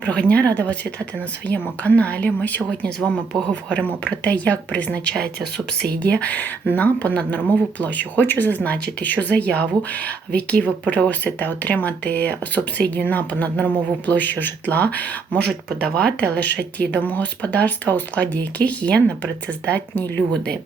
Доброго дня, рада вас вітати на своєму каналі. Ми сьогодні з вами поговоримо про те, як призначається субсидія на понаднормову площу. Хочу зазначити, що заяву, в якій ви просите отримати субсидію на понаднормову площу житла, можуть подавати лише ті домогосподарства, у складі яких є непрацездатні люди.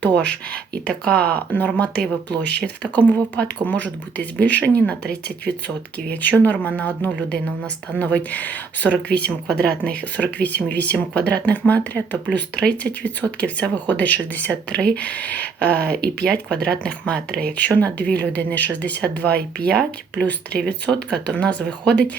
Тож, і така нормативи площі в такому випадку можуть бути збільшені на 30%. Якщо норма на одну людину у нас становить 48 квадратних 48,8 квадратних метрів, то плюс 30% це виходить 63,5 квадратних метрів. Якщо на дві людини 62,5 плюс 3%, то в нас виходить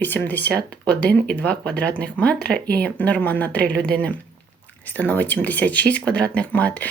81,2 квадратних метра і норма на три людини становить 76 квадратних метрів,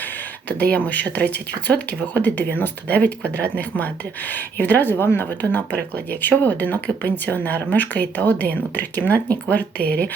додаємо ще 30%, виходить 99 квадратних метрів. І відразу вам наведу на прикладі. Якщо ви одинокий пенсіонер, мешкаєте один у трикімнатній квартирі,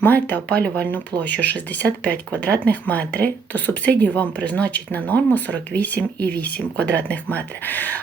маєте опалювальну площу 65 квадратних метрів, то субсидію вам призначать на норму 48,8 квадратних метрів.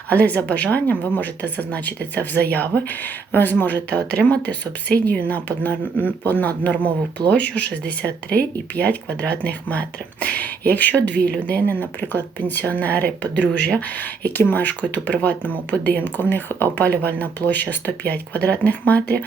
Але за бажанням ви можете зазначити це в заяви, ви зможете отримати субсидію на понаднормову площу 63,5 квадратних метрів. Якщо дві людини, наприклад, пенсіонери, подружжя, які мешкають у приватному будинку, в них опалювальна площа 105 квадратних метрів,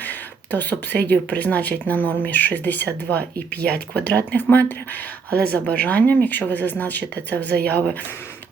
то субсидію призначать на нормі 62,5 квадратних метрів, але за бажанням, якщо ви зазначите це в заяви,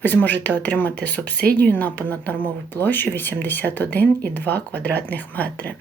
ви зможете отримати субсидію на понаднормову площу 81,2 квадратних метри.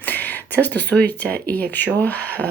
Це стосується і якщо е,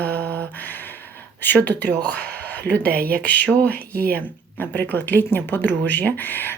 щодо трьох людей, якщо є, наприклад, літнє подружжя,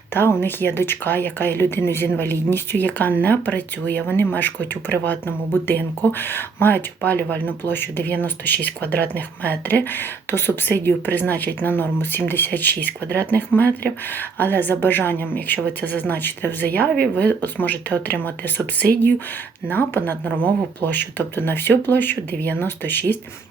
та у них є дочка, яка є людиною з інвалідністю, яка не працює, вони мешкають у приватному будинку, мають опалювальну площу 96 квадратних метрів, то субсидію призначать на норму 76 квадратних метрів, але за бажанням, якщо ви це зазначите в заяві, ви зможете отримати субсидію на понаднормову площу, тобто на всю площу 96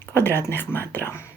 квадратних метрів.